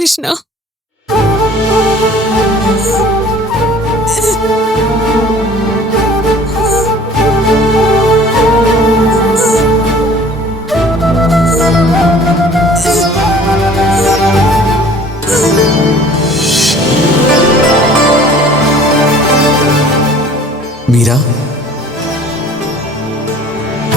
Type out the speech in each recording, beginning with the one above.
foolish now.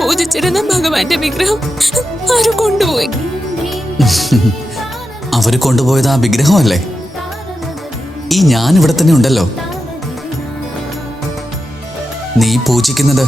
പൂജിച്ചിരുന്ന ഭഗവാന്റെ വിഗ്രഹം ആരും കൊണ്ടുപോയി? അവർ കൊണ്ടുപോയത് ആ വിഗ്രഹമല്ലേ? ഈ ഞാൻ ഇവിടെ തന്നെ ഉണ്ടല്ലോ. നീ പൂജിക്കുന്നത്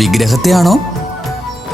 വിഗ്രഹത്തെയാണോ?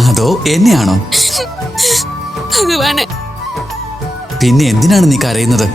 അതോ എന്നെയാണോ? ഭഗവാനെ. പിന്നെ എന്തിനാണ് നീ കരയുന്നത്?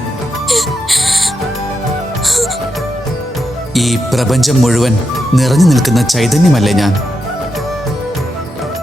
ഈ പ്രപഞ്ചം മുഴുവൻ നിറഞ്ഞു നിൽക്കുന്ന ചൈതന്യമല്ലേ ഞാൻ?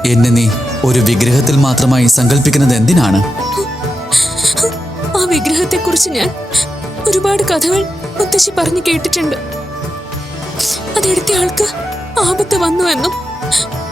എന്നെ നീ ഒരു വിഗ്രഹത്തിൽ മാത്രമായി സങ്കല്പിക്കുന്നത് എന്തിനാണ്? ആ വിഗ്രഹത്തെക്കുറിച്ച് ഞാൻ ഒരുപാട് കഥകൾ മുത്തശ്ശി പറഞ്ഞു കേട്ടിട്ടുണ്ട്. അതെടുത്ത ആൾക്ക് ആപത്ത് വന്നു എന്നും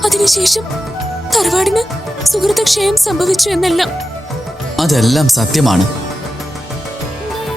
അതിനുശേഷം തറവാടിന് സുഹൃതക്ഷയം സംഭവിച്ചു എന്നെല്ലാം. അതെല്ലാം സത്യമാണ്.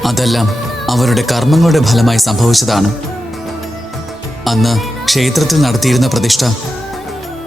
അതെല്ലാം അവരുടെ കർമ്മങ്ങളുടെ ഫലമായി സംഭവിച്ചതാണ്. അന്ന് ക്ഷേത്രത്തിൽ നടത്തിയിരുന്ന പ്രതിഷ്ഠ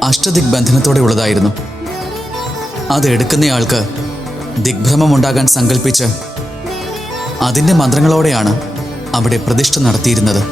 അഷ്ടദിഗ് ബന്ധനത്തോടെ ഉള്ളതായിരുന്നു അത് എടുക്കുന്നയാൾക്ക് ദിഗ്ഭ്രമമുണ്ടാകാൻ സങ്കല്പിച്ച് അതിന്റെ മന്ത്രങ്ങളോടെയാണ് അവിടെ പ്രതിഷ്ഠ നടത്തിയിരുന്നത്.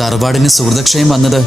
തറവാടിന് സുഹൃതക്ഷയം വന്നത്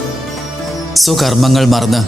സ്വകർമ്മങ്ങൾ മറന്ന്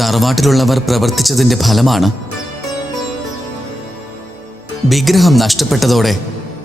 തറവാട്ടിലുള്ളവർ പ്രവർത്തിച്ചതിന്റെ ഫലമാണ്. വിഗ്രഹം നഷ്ടപ്പെട്ടതോടെ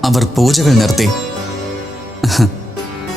അവർ പൂജകൾ നിർത്തി.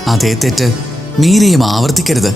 അതേ തെറ്റ് മീരയും ആവർത്തിക്കരുത്.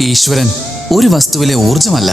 ഈശ്വരൻ ഒരു വസ്തുവിലെ ഊർജമല്ല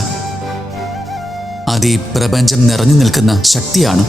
അത് ഈ പ്രപഞ്ചം നിറഞ്ഞു നിൽക്കുന്ന ശക്തിയാണ്.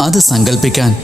അത് സങ്കല്പിക്കാൻ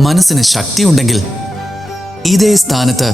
മനസ്സിന് ശക്തിയുണ്ടെങ്കിൽ ഇതേ സ്ഥാനത്ത്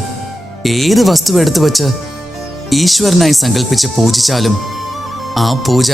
ഏത് വസ്തു എടുത്തു വച്ച് ഈശ്വരനായി സങ്കല്പിച്ച് പൂജിച്ചാലും ആ പൂജ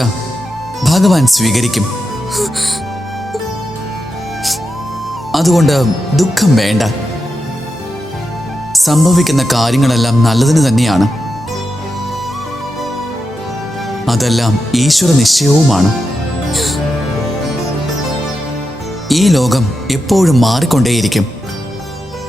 ഭഗവാൻ സ്വീകരിക്കും. അതുകൊണ്ട് ദുഃഖം വേണ്ട. സംഭവിക്കുന്ന കാര്യങ്ങളെല്ലാം നല്ലതിന് തന്നെയാണ്. അതെല്ലാം ഈശ്വര നിശ്ചയവുമാണ്. ഈ ലോകം എപ്പോഴും മാറിക്കൊണ്ടേയിരിക്കും.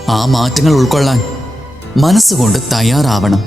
ആ മാറ്റങ്ങൾ ഉൾക്കൊള്ളാൻ മനസ്സുകൊണ്ട് തയ്യാറാവണം.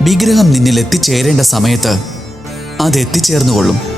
വിഗ്രഹം നിന്നിൽ എത്തിച്ചേരേണ്ട സമയത്ത് അത് എത്തിച്ചേർന്നുകൊള്ളും.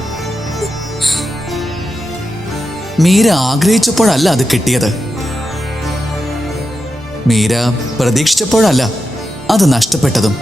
മീര ആഗ്രഹിച്ചപ്പോഴല്ല അത് കിട്ടിയത്. മീര പ്രതീക്ഷിച്ചപ്പോഴല്ല അത് നഷ്ടപ്പെട്ടതും.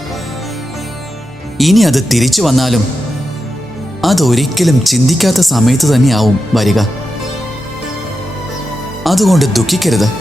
ഇനി അത് തിരിച്ചു വന്നാലും അതൊരിക്കലും ചിന്തിക്കാത്ത സമയത്ത് തന്നെയാവും വരിക. അതുകൊണ്ട് ദുഃഖിക്കരുത്.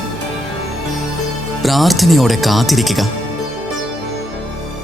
പ്രാർത്ഥനയോടെ കാത്തിരിക്കുക.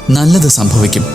നല്ലത് സംഭവിക്കും.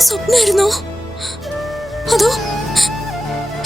സ്വപ്നമായിരുന്നോ അതോ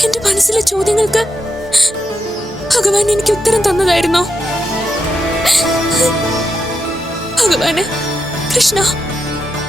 എന്റെ മനസ്സിലെ ചോദ്യങ്ങൾക്ക് ഭഗവാൻ എനിക്ക് ഉത്തരം തന്നതായിരുന്നോ? ഭഗവാന് കൃഷ്ണ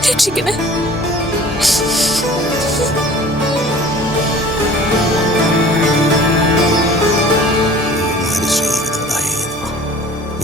രക്ഷിക്കണേ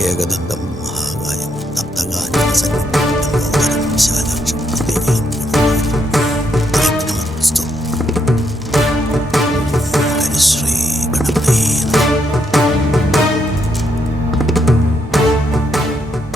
ഏകദന്തം മഹാകായം സന്നിധിം.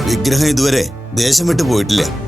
വിഗ്രഹം ഇതുവരെ ദേശം വിട്ടു പോയിട്ടില്ല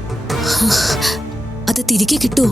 അത് തിരികെ കിട്ടുമോ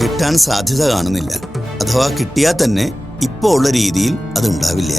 കിട്ടാൻ സാധ്യത കാണുന്നില്ല. അഥവാ കിട്ടിയാൽ തന്നെ ഇപ്പോൾ ഉള്ള രീതിയിൽ അത് ഉണ്ടാവില്ല.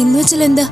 എന്നുവെച്ചാൽ എന്താ?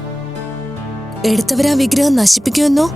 എടുത്തവരാ വിഗ്രഹം നശിപ്പിക്കുമെന്നോ?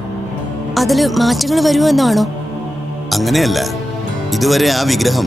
അതിൽ മാറ്റങ്ങൾ വരുമെന്നാണോ? ആണോ അങ്ങനെയല്ല. ഇതുവരെ ആ വിഗ്രഹം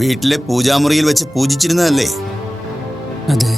വീട്ടിലെ പൂജാമുറിയിൽ വെച്ച് പൂജിച്ചിരുന്നതല്ലേ? അതെ.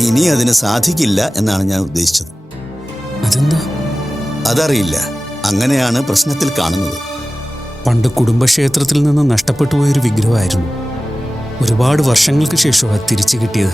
ഇനി അതിന് സാധിക്കില്ല എന്നാണ് ഞാൻ ഉദ്ദേശിച്ചത്. അതെന്താ? അതറിയില്ല. അങ്ങനെയാണ് പ്രശ്നത്തിൽ കാണുന്നത്. പണ്ട് കുടുംബക്ഷേത്രത്തിൽ നിന്ന് നഷ്ടപ്പെട്ടു പോയൊരു വിഗ്രഹമായിരുന്നു. ഒരുപാട് വർഷങ്ങൾക്ക് ശേഷമാണ് തിരിച്ചു കിട്ടിയത്.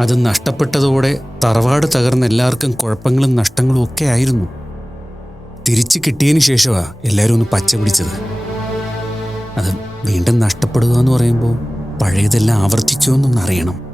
അത് നഷ്ടപ്പെട്ടതോടെ തറവാട് തകർന്ന എല്ലാവർക്കും കുഴപ്പങ്ങളും നഷ്ടങ്ങളും ഒക്കെ ആയിരുന്നു. തിരിച്ചു കിട്ടിയതിന് ശേഷമാണ് എല്ലാവരും ഒന്ന് പച്ച പിടിച്ചത്. അത് വീണ്ടും നഷ്ടപ്പെടുക എന്ന് പറയുമ്പോൾ പഴയതെല്ലാം ഉം.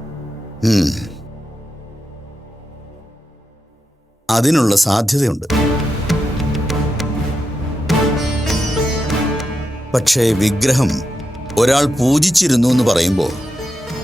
അതിനുള്ള സാധ്യതയുണ്ട്. പക്ഷേ വിഗ്രഹം ഒരാൾ പൂജിച്ചിരുന്നു എന്ന് പറയുമ്പോൾ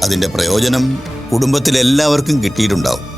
അതിന്റെ പ്രയോജനം കുടുംബത്തിലെല്ലാവർക്കും കിട്ടിയിട്ടുണ്ടാവും.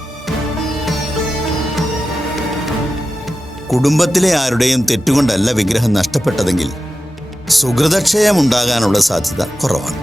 കുടുംബത്തിലെ ആരുടെയും തെറ്റുകൊണ്ടല്ല വിഗ്രഹം നഷ്ടപ്പെട്ടതെങ്കിൽ സുഹൃതക്ഷയം ഉണ്ടാകാനുള്ള സാധ്യത കുറവാണ്.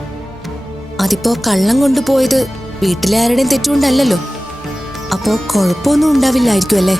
അതിപ്പോ കള്ളം കൊണ്ടുപോയത് വീട്ടിലെ ആരുടെയും തെറ്റുകൊണ്ടല്ലല്ലോ. അപ്പോ കുഴപ്പമൊന്നും ഉണ്ടാവില്ലായിരിക്കും അല്ലേ.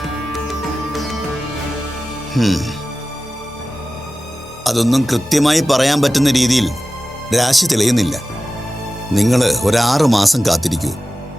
അതൊന്നും കൃത്യമായി പറയാൻ പറ്റുന്ന രീതിയിൽ രാശി തെളിയുന്നില്ല. നിങ്ങൾ ഒരാറ് മാസം കാത്തിരിക്കൂ.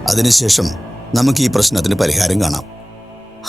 അതിനുശേഷം നമുക്ക് ഈ പ്രശ്നത്തിന് പരിഹാരം കാണാം.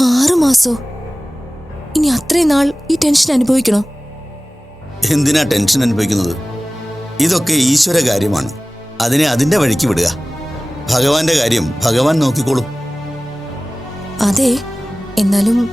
ആറു മാസോ? ഇനി അത്രയും നാൾ ഈ ടെൻഷൻ അനുഭവിക്കണോ? എന്തിനാ ടെൻഷൻ അനുഭവിക്കുന്നത്? ഇതൊക്കെ ഈശ്വര കാര്യമാണ്. അതിനെ അതിന്റെ വഴിക്ക് വിടുക. ഭഗവാന്റെ കാര്യം ഭഗവാൻ നോക്കിക്കോളും. അതെ എന്നാലും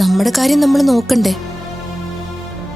നമ്മുടെ കാര്യം നമ്മൾ നോക്കണ്ടേ?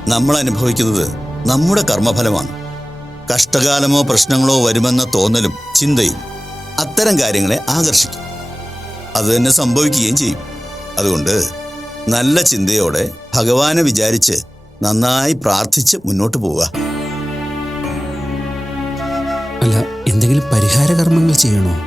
നമ്മൾ അനുഭവിക്കുന്നത് നമ്മുടെ കർമ്മഫലമാണ്. കഷ്ടകാലമോ പ്രശ്നങ്ങളോ വരുമെന്ന തോന്നലും ചിന്തയും അത്തരം കാര്യങ്ങളെ ആകർഷിക്കും. അത് തന്നെ സംഭവിക്കുകയും ചെയ്യും. അതുകൊണ്ട് നല്ല ചിന്തയോടെ ഭഗവാനെ വിചാരിച്ച് നന്നായി പ്രാർത്ഥിച്ച് മുന്നോട്ട് പോവുക. അല്ല എന്തെങ്കിലും പരിഹാര കർമ്മങ്ങൾ ചെയ്യണോ?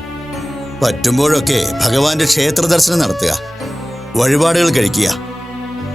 പറ്റുമ്പോഴൊക്കെ ഭഗവാന്റെ ക്ഷേത്ര ദർശനം നടത്തുക. വഴിപാടുകൾ കഴിക്കുക.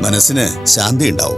മനസ്സിന് ശാന്തി ഉണ്ടാവും.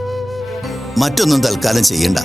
മറ്റൊന്നും തൽക്കാലം ചെയ്യണ്ട.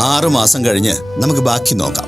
ആറു മാസം കഴിഞ്ഞ് നമുക്ക് ബാക്കി നോക്കാം.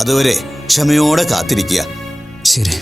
അതുവരെ ക്ഷമയോടെ കാത്തിരിക്കുക. ശരി.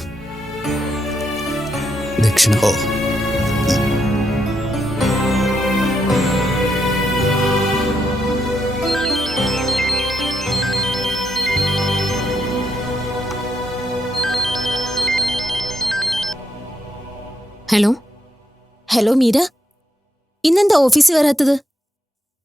ദക്ഷിണ. ഓ. ഹലോ? ഹലോ മീര. ഇന്നെന്താ ഓഫീസിൽ വരാത്തത്?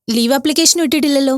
ലീവ് ആപ്ലിക്കേഷൻ ഇട്ടിട്ടില്ലല്ലോ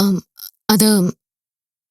ആം, അത്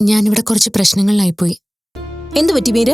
ഞാനിവിടെ കുറച്ച് പ്രശ്നങ്ങളിലായിപ്പോയി. എന്തു പറ്റി മീര?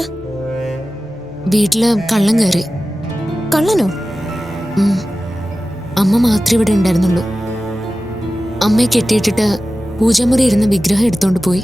വീട്ടിൽ കള്ളം കയറി. കള്ളനോ? അമ്മ മാത്രമേ ഇവിടെ ഉണ്ടായിരുന്നുള്ളൂ. അമ്മയെ കെട്ടിയിട്ടിട്ട് പൂജാമുറി ഇരുന്ന വിഗ്രഹം എടുത്തോണ്ട് പോയി.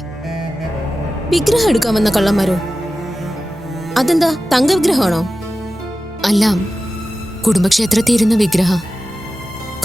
വിഗ്രഹം എടുക്കാൻ വന്ന കള്ളന്മാരോ? അതെന്താ തങ്ക വിഗ്രഹമാണോ അല്ല കുടുംബക്ഷേത്രത്തിൽ ഇരുന്ന വിഗ്രഹ.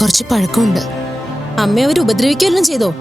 കുറച്ച് പഴക്കമുണ്ട്. അമ്മ അവർ ഉപദ്രവിക്കുകയെല്ലാം ചെയ്തോ?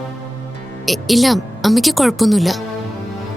ഇല്ല അമ്മയ്ക്ക് കുഴപ്പമൊന്നുമില്ല.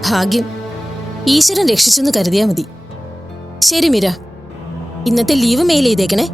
ഭാഗ്യം. ഈശ്വരൻ രക്ഷിച്ചെന്ന് കരുതിയാ മതി. ശരി മീര. ഇന്നത്തെ ലീവ് മെയിൽ ചെയ്തേക്കണേ.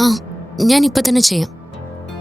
ആ ഞാൻ ഇപ്പൊ തന്നെ ചെയ്യാം.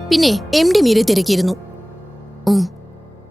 പിന്നെ എം ഡി മീരെ തിരക്കിയിരുന്നു. ഓ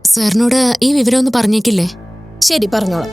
സാറിനോട് ഈ വിവരം ഒന്ന് പറഞ്ഞേക്കില്ലേ? ശരി പറഞ്ഞോളാം.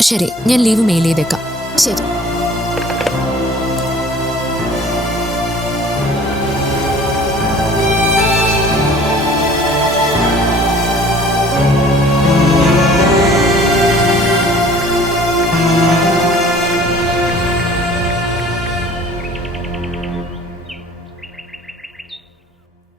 ശരി ഞാൻ ലീവ് മെയിൽ ചെയ്തേക്കാം. ശരി.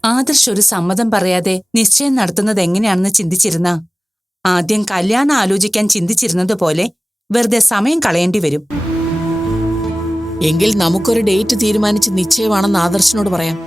ആദർശ് ഒരു സമ്മതം പറയാതെ നിശ്ചയം നടത്തുന്നത് എങ്ങനെയാണെന്ന് ചിന്തിച്ചിരുന്ന. ആദ്യം കല്യാണം ആലോചിക്കാൻ ചിന്തിച്ചിരുന്നത് പോലെ വെറുതെ സമയം കളയേണ്ടി വരും. എങ്കിൽ നമുക്കൊരു ഡേറ്റ് തീരുമാനിച്ച് നിശ്ചയമാണെന്ന് ആദർശനോട് പറയാം.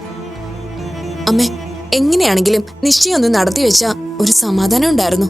അമ്മേ എങ്ങനെയാണെങ്കിലും നിശ്ചയം ഒന്ന് നടത്തി വെച്ച ഒരു സമാധാനം ഉണ്ടായിരുന്നു.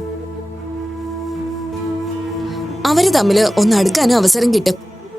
അവർ തമ്മിൽ ഒന്ന് അടുക്കാനും അവസരം കിട്ടും.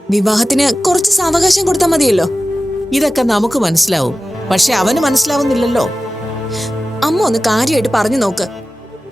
വിവാഹത്തിന് കുറച്ച് സാവകാശം കൊടുത്താൽ മതിയല്ലോ. ഇതൊക്കെ നമുക്ക് മനസ്സിലാവും. പക്ഷെ അവന് മനസ്സിലാവുന്നില്ലല്ലോ. അമ്മ ഒന്ന് കാര്യമായിട്ട് പറഞ്ഞു നോക്ക്.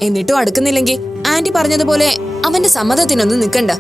എന്നിട്ടും അടുക്കുന്നില്ലെങ്കിൽ ആന്റി പറഞ്ഞതുപോലെ അവന്റെ സമ്മതത്തിനൊന്നും നിൽക്കണ്ട.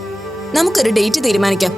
നമുക്കൊരു ഡേറ്റ് തീരുമാനിക്കാം.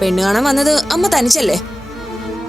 പെണ്ണ് കാണാൻ വന്നത് അമ്മ തനിച്ചല്ലേ?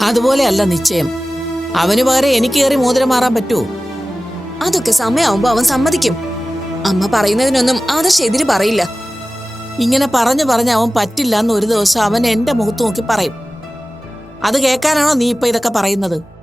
അതുപോലെ അല്ല നിശ്ചയം. അവന് പകരം എനിക്ക് കയറി മോതിരം മാറാൻ പറ്റുമോ അതൊക്കെ സമയമാവുമ്പോ അവൻ സമ്മതിക്കും. അമ്മ പറയുന്നതിനൊന്നും ആദർശ് എതിര് പറയില്ല. ഇങ്ങനെ പറഞ്ഞു പറഞ്ഞ് അവൻ പറ്റില്ല എന്ന് ഒരു ദിവസം അവൻ എന്റെ മുഖത്ത് നോക്കി പറയും. അത് കേൾക്കാനാണോ നീ ഇപ്പൊ ഇതൊക്കെ പറയുന്നത്?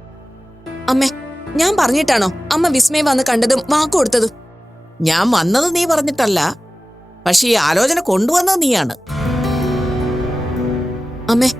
അമ്മേ ഞാൻ പറഞ്ഞിട്ടാണോ അമ്മ വിസ്മയം വന്ന് കണ്ടതും വാക്കു കൊടുത്തതും? ഞാൻ വന്നത് നീ പറഞ്ഞിട്ടല്ല. പക്ഷെ ഈ ആലോചന കൊണ്ടുവന്നത് നീയാണ്. അമ്മേ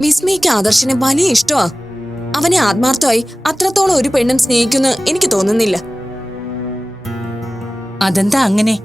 വിസ്മയ്ക്ക് ആദർശിനെ വലിയ ഇഷ്ടമാ. അവനെ ആത്മാർത്ഥമായി അത്രത്തോളം ഒരു പെണ്ണും സ്നേഹിക്കുന്നു എനിക്ക് തോന്നുന്നില്ല. അതെന്താ അങ്ങനെ?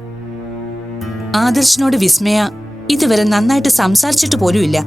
ആദർശനോട് വിസ്മയ ഇതുവരെ നന്നായിട്ട് സംസാരിച്ചിട്ട് പോലുമില്ല.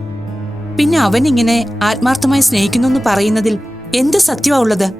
പിന്നെ അവനിങ്ങനെ ആത്മാർത്ഥമായി സ്നേഹിക്കുന്നു എന്ന് പറയുന്നതിൽ എന്ത് സത്യമാ ഉള്ളത്?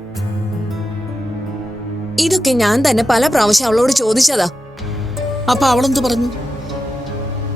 ഇതൊക്കെ ഞാൻ തന്നെ പല പ്രാവശ്യം അവളോട് ചോദിച്ചതാ. അപ്പൊ അവളെന്ത് പറഞ്ഞു?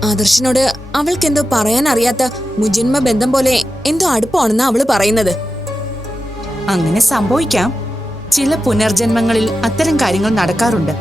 ആദർശിനോട് അവൾക്ക് എന്തോ പറയാൻ അറിയാത്ത മുജന്മ ബന്ധം പോലെ എന്തോ അടുപ്പമാണെന്ന് അവൾ പറയുന്നത്. അങ്ങനെ സംഭവിക്കാം. ചില പുനർജന്മങ്ങളിൽ അത്തരം കാര്യങ്ങൾ നടക്കാറുണ്ട്.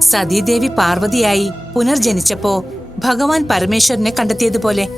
സതീദേവി പാർവതിയായി പുനർജനിച്ചപ്പോ ഭഗവാൻ പരമേശ്വരനെ കണ്ടെത്തിയതുപോലെ.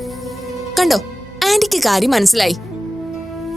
കണ്ടോ? ആന്റിക്ക് കാര്യം മനസ്സിലായി.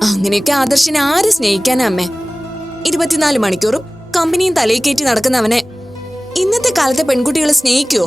അങ്ങനെയൊക്കെ ആദർശിനെ ആര് സ്നേഹിക്കാനാ അമ്മേ? ഇരുപത്തിനാല് മണിക്കൂറും കമ്പനിയും തലയിൽ കയറ്റി നടക്കുന്നവനെ ഇന്നത്തെ കാലത്തെ പെൺകുട്ടികളെ സ്നേഹിക്കോ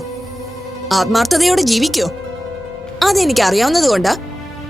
ആത്മാർത്ഥതയോടെ ജീവിക്കോ അതെനിക്ക് അറിയാവുന്നതുകൊണ്ടാ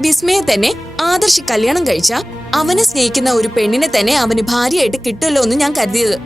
വിസ്മയെ തന്നെ ആദർശ് കല്യാണം കഴിച്ച അവനെ സ്നേഹിക്കുന്ന ഒരു പെണ്ണിനെ തന്നെ അവന് ഭാര്യയായിട്ട് കിട്ടുമല്ലോ എന്ന് ഞാൻ കരുതിയത്.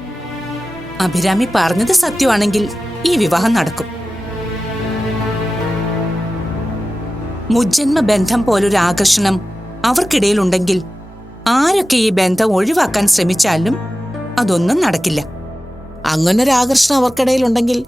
അഭിരാമി പറഞ്ഞത് സത്യമാണെങ്കിൽ ഈ വിവാഹം നടക്കും. മുജ്ജന്മ ബന്ധം പോലൊരു ആകർഷണം അവർക്കിടയിലുണ്ടെങ്കിൽ ആരൊക്കെ ഈ ബന്ധം ഒഴിവാക്കാൻ ശ്രമിച്ചാലും അതൊന്നും നടക്കില്ല. അങ്ങനെ ഒരു ആകർഷണം അവർക്കിടയിലുണ്ടെങ്കിൽ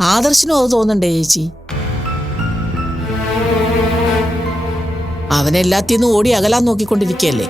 ആദർശനും അത് തോന്നണ്ടേ ചേച്ചി? അവനെല്ലാത്തിന്നും ഓടി അകലാൻ നോക്കിക്കൊണ്ടിരിക്കുകയല്ലേ?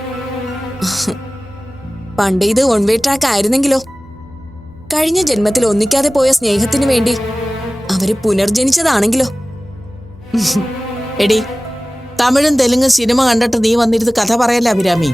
പണ്ട് ഇത് വൺ വേ ട്രാക്ക് ആയിരുന്നെങ്കിലോ? കഴിഞ്ഞ ജന്മത്തിൽ ഒന്നിക്കാതെ പോയ സ്നേഹത്തിന് വേണ്ടി അവർ പുനർജനിച്ചതാണെങ്കിലോ? എടി തമിഴും തെലുങ്കും സിനിമ കണ്ടിട്ട് നീ വന്നിരുന്ന് കഥ പറയല്ല അഭിരാമി?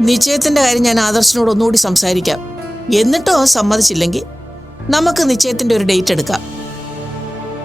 നിശ്ചയത്തിന്റെ കാര്യം ഞാൻ ആദർശനോട് ഒന്നുകൂടി സംസാരിക്കാം. എന്നിട്ടോ സമ്മതിച്ചില്ലെങ്കിൽ നമുക്ക് നിശ്ചയത്തിന്റെ ഒരു ഡേറ്റ് എടുക്കാം.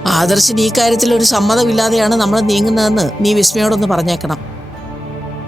ആദർശിന് ഈ കാര്യത്തിൽ ഒരു സമ്മതമില്ലാതെയാണ് നമ്മൾ നീങ്ങുന്നതെന്ന് നീ വിസ്മയോടൊന്ന് പറഞ്ഞേക്കണം.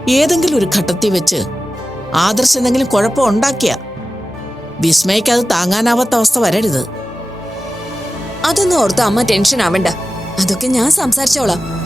ഏതെങ്കിലും ഒരു ഘട്ടത്തിൽ വെച്ച് ആദർശ് എന്തെങ്കിലും കുഴപ്പം ഉണ്ടാക്കിയ വിസ്മയ്ക്ക് അത് താങ്ങാനാവാത്ത അവസ്ഥ വരരുത്. അതൊന്നും ഓർത്ത് അമ്മ ടെൻഷൻ ആവണ്ട. അതൊക്കെ ഞാൻ സംസാരിച്ചോളാം.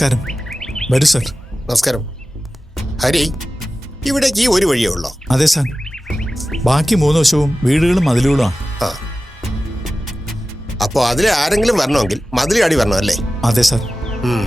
നമസ്കാരം. വരൂ സർ. നമസ്കാരം. ഹരി ഇവിടെ ഈ ഒരു വഴിയേ ഉള്ളോ? അതെ സാർ. ബാക്കി മൂന്ന് വശവും വീടുകളും മതിലുകളുമാണ് ആ. അപ്പോൾ അതിൽ ആരെങ്കിലും വരണമെങ്കിൽ മതിലടി വരണം അല്ലേ? അതെ സാർ. ഉം.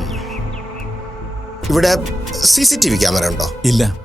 ഇവിടെ C C T V camera ഉണ്ടോ? ഇല്ല.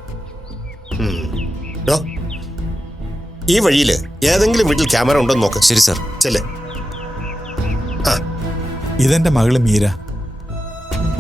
ഡോ ഈ വഴിയിൽ ഏതെങ്കിലും വീട്ടിൽ ക്യാമറ ഉണ്ടോ എന്ന് നോക്ക്. ശരി സാർ. ചെല്ലേ. ആ. ഇതെന്റെ മകൾ മീര.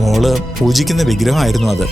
മോൾ പൂജിക്കുന്ന വിഗ്രഹമായിരുന്നു അത്.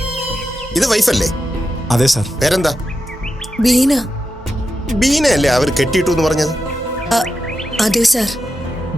ഇത് വൈഫല്ലേ? അതെ സാർ. പേരെന്താ? ബീന. ബീനയല്ലേ അവർ കെട്ടിയിട്ടു എന്ന് പറഞ്ഞത്? അതെ സാർ.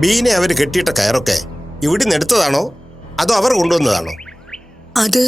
ബീനെ അവർ കെട്ടിയിട്ട കയറൊക്കെ ഇവിടുന്ന് എടുത്തതാണോ? അതോ അവർ കൊണ്ടുവന്നതാണോ? അത്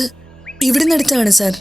ഇവിടുന്ന് അടുത്താണ് സാർ.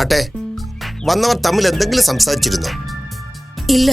ആട്ടെ വന്നവർ തമ്മിൽ എന്തെങ്കിലും സംസാരിച്ചിരുന്നോ? ഇല്ല.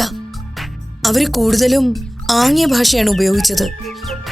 അവർ കൂടുതലും ആംഗ്യ ഭാഷയാണ് ഉപയോഗിച്ചത്.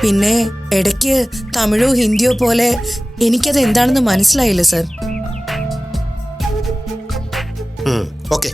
പിന്നെ ഇടയ്ക്ക് തമിഴോ ഹിന്ദിയോ പോലെ എനിക്കത് എന്താണെന്ന് മനസ്സിലായില്ല സർ. ഓക്കെ.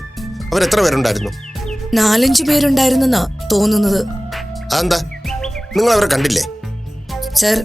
എത്ര പേരുണ്ടായിരുന്നു? നാലഞ്ചു പേരുണ്ടായിരുന്നെന്നാ തോന്നുന്നത്. അതെന്താ? നിങ്ങൾ അവരെ കണ്ടില്ലേ? സർ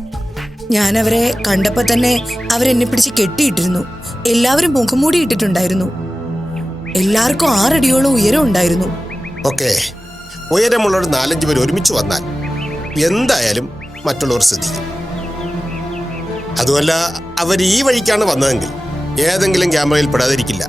ഞാൻ അവരെ കണ്ടപ്പോ തന്നെ അവരെന്നെ പിടിച്ച് കെട്ടിയിട്ടിരുന്നു. എല്ലാവരും മുഖംമൂടി ഇട്ടിട്ടുണ്ടായിരുന്നു. എല്ലാവർക്കും ആറടിയോളം ഉയരം ഉണ്ടായിരുന്നു. ഓക്കെ. ഉയരമുള്ള ഒരു നാലഞ്ച് പേര് ഒരുമിച്ച് വന്നാൽ എന്തായാലും മറ്റുള്ളവർ ശ്രദ്ധിക്കും. അതുമല്ല അവർ ഈ വഴിക്കാണ് വന്നതെങ്കിൽ ഏതെങ്കിലും ക്യാമറയിൽ പെടാതിരിക്കില്ല.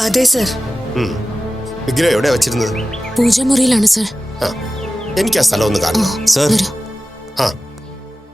അതെ സർ. വിഗ്രഹം എവിടെ വെച്ചിരുന്നത്? പൂജമുറിയിലാണ് സർ. എനിക്ക് ആ സ്ഥലം ഒന്ന് കാണണം. സർ. ആ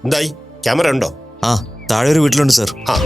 എന്തായി? ക്യാമറ ഉണ്ടോ? ആ താഴെ ഒരു വീട്ടിലുണ്ട് സർ. ആ.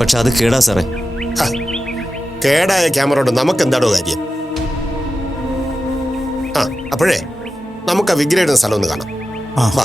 പക്ഷെ അത് കേടാ സാറേ. കേടായ ക്യാമറ കൊണ്ട് നമുക്ക് എന്താണോ കാര്യം? ആ അപ്പോഴേ നമുക്ക് ആ വിഗ്രഹിടുന്ന സ്ഥലം ഒന്ന് കാണാം. ആ. വാ.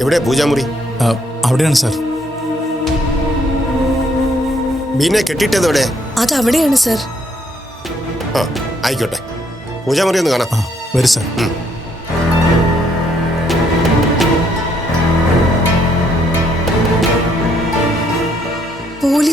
എവിടെ പൂജാമുറി? ആ, അവിടെയാണ് സാർ. മീനെ കെട്ടിട്ടത് എവിടെ? അത് അവിടെയാണ് സാർ. ആ ആയിക്കോട്ടെ. പൂജാമുറി ഒന്ന് കാണാം. വരും സാർ.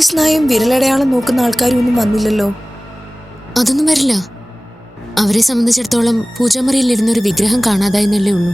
പോലീസ് നായം വിരലടയാളം നോക്കുന്ന ആൾക്കാരും ഒന്നും വന്നില്ലല്ലോ. അതൊന്നും വരില്ല. അവരെ സംബന്ധിച്ചിടത്തോളം പൂജാമുറിയിൽ ഇരുന്നൊരു വിഗ്രഹം കാണാതായെന്നല്ലേ ഉള്ളൂ.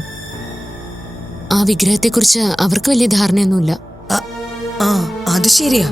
ആ വിഗ്രഹത്തെക്കുറിച്ച് അവർക്ക് വലിയ ധാരണയൊന്നുമില്ല. ആ അത് ശരിയാ.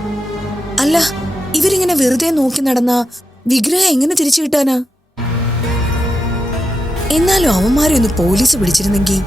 അല്ല ഇവരിങ്ങനെ വെറുതെ നോക്കി നടന്ന വിഗ്രഹം എങ്ങനെ തിരിച്ചു കിട്ടാനാ? എന്നാലും അവന്മാരെ ഒന്ന് പോലീസ് പിടിച്ചിരുന്നെങ്കിൽ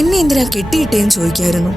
എന്നെ എന്തിനാ കെട്ടിയിട്ടേന്ന് ചോദിക്കായിരുന്നു.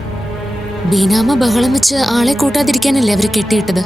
ബീനാമ ബഹളം വെച്ച് ആളെ കൂട്ടാതിരിക്കാനല്ലേ അവരെ കെട്ടിയിട്ടത്?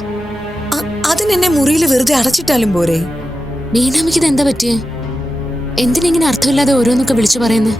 അതിനെന്നെ മുറിയിൽ വെറുതെ അടച്ചിട്ടാലും പോരെ? ബീനാമയ്ക്ക് ഇത് എന്താ പറ്റിയേ? എന്തിനെങ്ങനെ അർത്ഥമില്ലാതെ ഓരോന്നൊക്കെ വിളിച്ചു പറയുന്നു.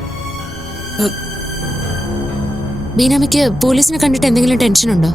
ബീനാമയ്ക്ക് പോലീസിനെ കണ്ടിട്ട് എന്തെങ്കിലും ടെൻഷൻ ഉണ്ടോ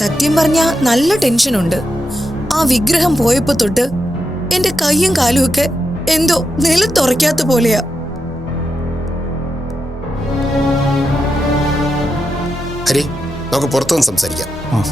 സത്യം പറഞ്ഞ നല്ല ടെൻഷൻ ഉണ്ട് ആ വിഗ്രഹം പോയപ്പോ തൊട്ട് എന്റെ കൈയും കാലും ഒക്കെ എന്തോ നിലത്തുറയ്ക്കാത്ത പോലെയാ. നമുക്ക് പുറത്തുനിന്ന് സംസാരിക്കാം. ആ.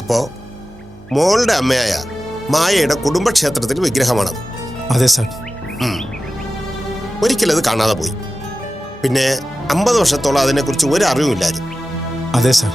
അപ്പോ മോളുടെ അമ്മയായ മായയുടെ കുടുംബക്ഷേത്രത്തിൽ വിഗ്രഹമാണത്. അതെ സാർ. അത് കാണാതെ പോയി. പിന്നെ അമ്പത് വർഷത്തോളം അതിനെക്കുറിച്ച് ഒരു അറിവുമില്ലായിരുന്നു. അതെ സാർ.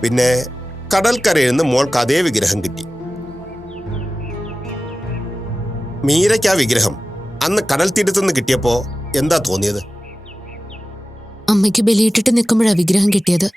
പിന്നെ കടൽക്കരയിൽ നിന്ന് മോൾക്ക് അതേ വിഗ്രഹം കിട്ടി. മീരയ്ക്ക് ആ വിഗ്രഹം. അന്ന് കടൽ തീരത്തുനിന്ന് കിട്ടിയപ്പോ എന്താ തോന്നിയത്? അമ്മയ്ക്ക് ബലിയിട്ടിട്ട് നിൽക്കുമ്പോഴാണ് വിഗ്രഹം കിട്ടിയത്.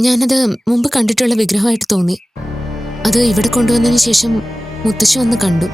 ഞാനത് മുമ്പ് കണ്ടിട്ടുള്ള വിഗ്രഹമായിട്ട് തോന്നി. അത് ഇവിടെ കൊണ്ടുവന്നതിന് ശേഷം മുത്തശ്ശി വന്ന് കണ്ടു.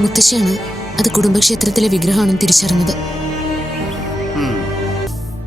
മുത്തശ്ശിയാണ് അത് കുടുംബക്ഷേത്രത്തിലെ വിഗ്രഹമാണെന്ന് തിരിച്ചറിഞ്ഞത്.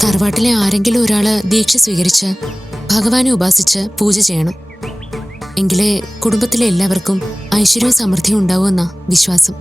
തറവാട്ടിലെ ആരെങ്കിലും ഒരാൾ ദീക്ഷ സ്വീകരിച്ച് ഭഗവാനെ ഉപാസിച്ച് പൂജ ചെയ്യണം. എങ്കിലേ കുടുംബത്തിലെ എല്ലാവർക്കും ഐശ്വര്യവും സമൃദ്ധിയും ഉണ്ടാവുമെന്ന വിശ്വാസം.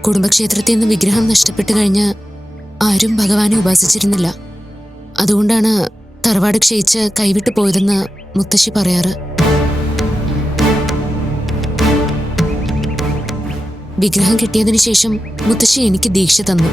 കുടുംബക്ഷേത്രത്തിൽ നിന്ന് വിഗ്രഹം നഷ്ടപ്പെട്ടു കഴിഞ്ഞ് ആരും ഭഗവാനെ ഉപാസിച്ചിരുന്നില്ല. അതുകൊണ്ടാണ് തറവാട് ക്ഷയിച്ച് കൈവിട്ടു പോയതെന്ന് മുത്തശ്ശി പറയാറ്. വിഗ്രഹം കിട്ടിയതിനു ശേഷം മുത്തശ്ശി എനിക്ക് ദീക്ഷ തന്നു.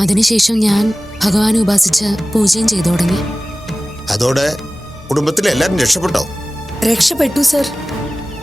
അതിനുശേഷം ഞാൻ ഭഗവാനെ ഉപാസിച്ച് പൂജയും ചെയ്തു തുടങ്ങി അതോടെ കുടുംബത്തിലെ എല്ലാവരും രക്ഷപ്പെട്ടോ? രക്ഷപ്പെട്ടു സർ.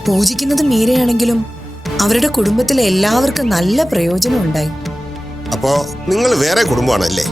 പൂജിക്കുന്നത് മീരയാണെങ്കിലും അവരുടെ കുടുംബത്തിലെ എല്ലാവർക്കും നല്ല പ്രയോജനം ഉണ്ടായി. അപ്പോ നിങ്ങൾ വേറെ കുടുംബമാണല്ലേ?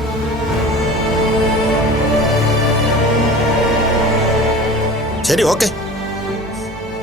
ശരി ഓക്കെ.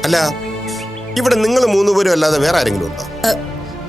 അല്ല ഇവിടെ നിങ്ങൾ മൂന്നുപേരും അല്ലാതെ വേറെ ആരെങ്കിലും ഉണ്ടോ?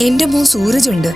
എന്റെ മോൻ സൂരജ് ഉണ്ട്.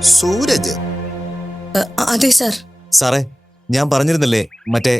സൂരജ്? അതെ സർ. സാറേ ഞാൻ പറഞ്ഞിരുന്നില്ലേ മറ്റേ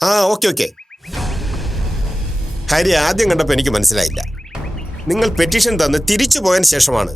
ആ ഓക്കെ ഓക്കെ. ഹരി ആദ്യം കണ്ടപ്പോൾ എനിക്ക് മനസ്സിലായില്ല. നിങ്ങൾ പെറ്റീഷൻ തന്ന് തിരിച്ചു പോയതിന് ശേഷമാണ്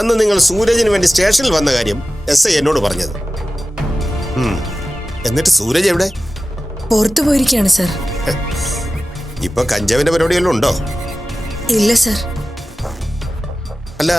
അന്ന് നിങ്ങൾ സൂരജിന് വേണ്ടി സ്റ്റേഷനിൽ വന്ന കാര്യം എസ് ഐ എന്നോട് പറഞ്ഞത്. എന്നിട്ട് സൂരജ് എവിടെ? പുറത്തു പോയിരിക്കുകയാണ് സർ. ഇപ്പൊ കഞ്ചാവിന്റെ പരിപാടിയെല്ലാം ഉണ്ടോ? ഇല്ല സർ. അല്ല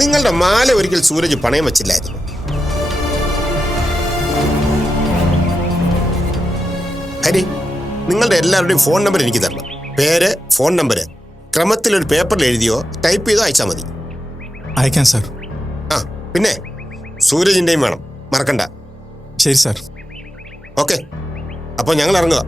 നിങ്ങളുടെ മാല ഒരിക്കൽ സൂരജ് പണയം വെച്ചില്ലായിരുന്നു. ഹരി നിങ്ങളുടെ എല്ലാവരുടെയും ഫോൺ നമ്പർ എനിക്ക് തരണം. പേര് ഫോൺ നമ്പർ ക്രമത്തിൽ ഒരു പേപ്പറിൽ എഴുതിയോ ടൈപ്പ് ചെയ്തോ അയച്ചാൽ മതി. അയക്കാം സാർ. ആ പിന്നെ സൂരജിന്റെയും വേണം. മറക്കണ്ട. ശരി സാർ. ഓക്കെ. അപ്പോൾ ഞങ്ങൾ ഇറങ്ങുക.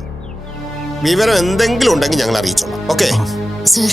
വിവരം എന്തെങ്കിലും ഉണ്ടെങ്കിൽ ഞങ്ങൾ അറിയിച്ചോളാം. ഓക്കെ? സർ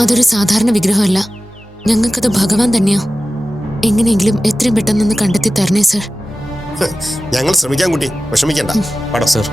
അതൊരു സാധാരണ വിഗ്രഹമല്ല. ഞങ്ങൾക്കത് ഭഗവാൻ തന്നെയാ. എങ്ങനെയെങ്കിലും എത്രയും പെട്ടെന്നൊന്ന് കണ്ടെത്തി തരണേ സർ. ഞങ്ങൾ ശ്രമിക്കാം കുട്ടി. വിഷമിക്കണ്ട. പടം. സർ